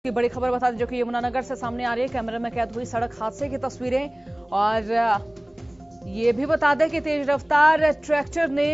की बड़ी खबर बता दें, जो कि यमुनानगर से सामने आ रही है। कैमरे में कैद हुई सड़क हादसे की तस्वीरें। और ये भी बता दें कि तेज रफ्तार ट्रैक्टर ने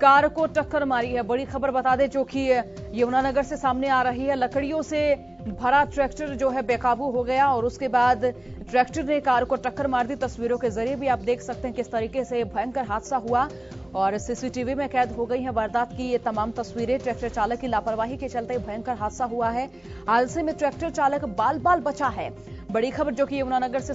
कार को टक्कर मारी है। बड़ी खबर बता दें, जो कि यमुनानगर से सामने आ रही है। लकड़ियों से भरा ट्रैक्टर जो है बेकाबू हो गया और उसके बाद ट्रैक्टर ने कार को टक्कर मार दी। तस्वीरों के ज़रिए भी आप देख सकते हैं किस तरीके से भयंकर हादसा हुआ और सीसीटीवी में कैद हो गई है वारदात की ये तमाम तस्वीरें। ट्रैक्टर चालक की लापरवाही के चलते भयंकर हादसा हुआ है। हादसे में ट्रैक्टर चालक बाल बाल बचा है। बड़ी खबर जो कि यमुनानगर से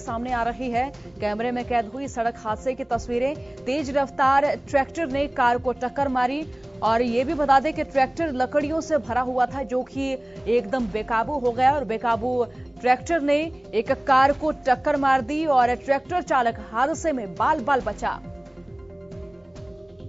सामने आ रही है। कैमरे में कैद हुई सड़क हादसे की तस्वीरें। तेज रफ्तार ट्रैक्टर ने कार को टक्कर मारी और ये भी बता दें कि ट्रैक्टर लकड़ियों से भरा हुआ था, जो कि एकदम बेकाबू हो गया और बेकाबू ट्रैक्टर ने एक कार को टक्कर मार दी और ट्रैक्टर चालक हादसे में बाल बाल बचा।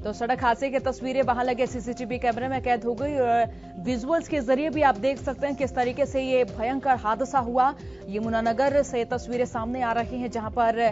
तो सड़क हादसे की तस्वीरें वहाँ लगे, सीसीटीवी कैमरे में कैद हो गई और विजुअल्स के ज़रिए भी आप देख सकते हैं किस तरीके से ये भयंकर हादसा हुआ। यमुनानगर से तस्वीरें सामने आ रही हैं, जहाँ पर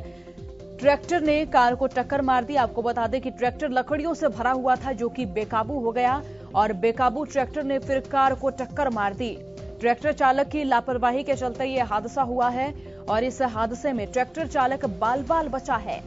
ट्रैक्टर ने कार को टक्कर मार दी। आपको बता दें कि ट्रैक्टर लकड़ियों से भरा हुआ था, जो कि बेकाबू हो गया और बेकाबू ट्रैक्टर ने फिर कार को टक्कर मार दी। ट्रैक्टर चालक की लापरवाही के चलते यह हादसा हुआ है और इस हादसे में ट्रैक्टर चालक बाल बाल बचा है।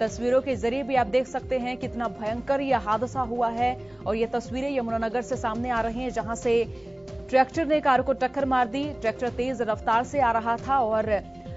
तस्वीरों के ज़रिए भी आप देख सकते हैं कितना भयंकर यह हादसा हुआ है और ये तस्वीरें यमुनानगर से सामने आ रही हैं, जहाँ से ट्रैक्टर ने कार को टक्कर मार दी। ट्रैक्टर तेज रफ्तार से आ रहा था और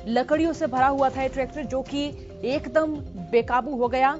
लकड़ियों से भरा हुआ था यह ट्रैक्टर, जो कि एकदम बेकाबू हो गया।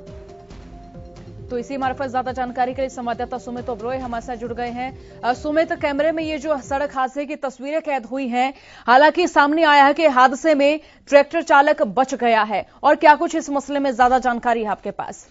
तो इसी मार्फत ज़्यादा जानकारी के लिए संवाददाता सुमित ओब्रोय हमारे साथ जुड़ गए हैं। सुमित, कैमरे में ये जो सड़क हादसे की तस्वीरें कैद हुई हैं, हालाँकि सामने आया है कि हादसे में ट्रैक्टर चालक बच गया है। और क्या कुछ इस मसले में ज़्यादा जानकारी है आपके पास?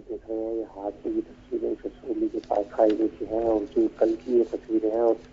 देख रहे हैं हैं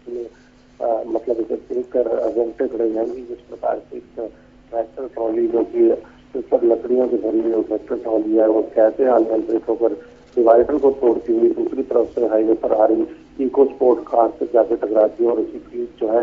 हैं मतलब इसे देख कर घंटे खड़े जाएँगे जिस प्रकार से ट्रैक्टर ट्रॉली जो की पर लकड़ियों से भरी हुई ट्रैक्टर लिया है। वो कैसे अनियंत्रित होकर डिवाइडर को तोड़ती हुई दूसरी तरफ़ से हाईवे पर आ रही इको स्पोर्ट कार से जाके टकराती और इसी बीच जो है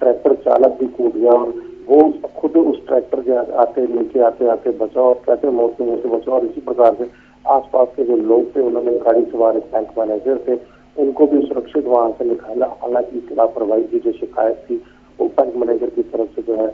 ट्रैक्टर चालक भी कूद गया, और वो खुद उस ट्रैक्टर के आते, नीचे आते आते बचा, और कैसे मौत के मुँह से बचा। और इसी प्रकार से आसपास के जो लोग थे, उन्होंने गाड़ी सवार बैंक मैनेजर थे, उनको भी सुरक्षित वहाँ से निकाला। हालाँकि इसकी लापरवाही की जो शिकायत थी, वो बैंक मैनेजर की तरफ़ से जो है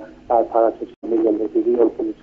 थाना से जल्दी की गई और पुलिस इस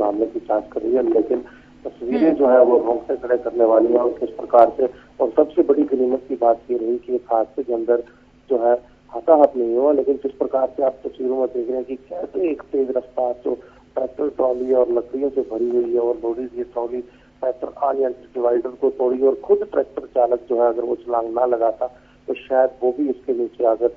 मामले की जाँच कर रही है लेकिन तस्वीरें जो है वो रोंगटे खड़े करने वाली है और किस प्रकार से और सबसे बड़ी गनीमत की बात ये रही कि हादसे के अंदर जो है हताहत नहीं हुआ लेकिन जिस प्रकार से आप तस्वीरों में देख रहे हैं कि कैसे एक तेज रफ्तार जो ट्रैक्टर ट्रॉली और लकड़ियों से भरी हुई है और लोडी ये ट्रॉली ट्रैक्टर अनियंत्रित डिवाइडर को तोड़ी और खुद ट्रैक्टर चालक जो है अगर वो छलांग ना लगाता तो शायद वो भी इसके नीचे आकर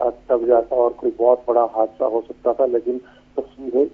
दब जाता और कोई बहुत बड़ा हादसा हो सकता था लेकिन तस्वीरें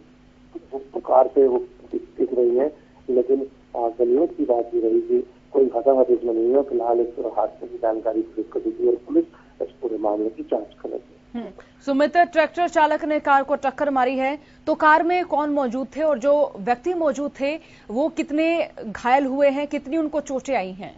प्रकार से वो दिख रही है लेकिन गनीमत की बात ये रही कि कोई हताहत इसमें नहीं है फ़िलहाल इस हादसे की जानकारी पुलिस को दी गई और पुलिस इस पूरे मामले की जाँच करेगी सुमित ट्रैक्टर चालक ने कार को टक्कर मारी है तो कार में कौन मौजूद थे और जो व्यक्ति मौजूद थे वो कितने घायल हुए हैं कितनी उनको चोटें आई हैं?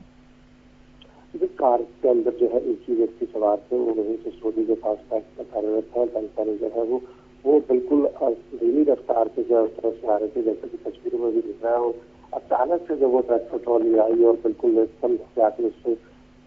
कार के अंदर जो है एक ही व्यक्ति सवार थे वो वहीं से सोडी के पास कार्यरत है मैनेजर है वो वो बिल्कुल धीमी रफ्तार से जो तरफ़ से आ रहे थे जैसे कि तस्वीरों में भी दिख रहा है। अचानक से जब वो ट्रैक्टर ट्रॉली आई और बिल्कुल एकदम जाके उससे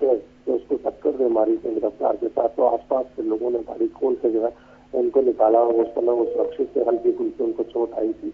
तो उसको टक्कर दे मारी तेज रफ्तार के साथ तो आसपास के लोगों ने गाड़ी खोल के जो है उनको निकाला और उस समय वो सुरक्षित से हल्की फुल्की उनको चोट आई थी।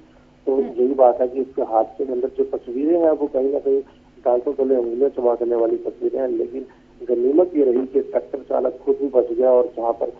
तो यही बात है कि इसके हादसे के अंदर जो तस्वीरें हैं वो कहीं ना कहीं दांतों लिए उंगलियाँ चबा देने वाली तस्वीरें हैं लेकिन गनीमत ये रही कि ट्रैक्टर चालक खुद भी बच गया और जहाँ पर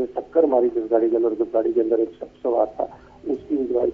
जिसने टक्कर मारी जिस गाड़ी के अंदर, जिस गाड़ी के अंदर एक शख्स सवार था, उसकी जो है,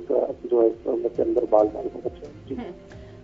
जो के अंदर बाल बाल को बचे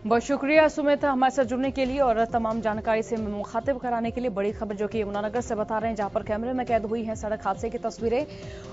बहुत शुक्रिया सुमित हमारे साथ जुड़ने के लिए और तमाम जानकारी से मुखातिब कराने के लिए बड़ी खबर जो कि यमुनानगर से बता रहे हैं, जहाँ पर कैमरे में कैद हुई है सड़क हादसे की तस्वीरें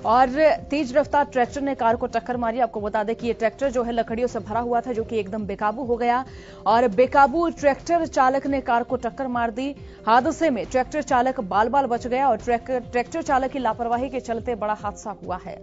और तेज रफ्तार ट्रैक्टर ने कार को टक्कर मारी। आपको बता दें कि ये ट्रैक्टर जो है लकड़ियों से भरा हुआ था, जो कि एकदम बेकाबू हो गया और बेकाबू ट्रैक्टर चालक ने कार को टक्कर मार दी। हादसे में ट्रैक्टर चालक बाल बाल बच गया और ट्रैक्टर चालक की लापरवाही के चलते बड़ा हादसा हुआ है।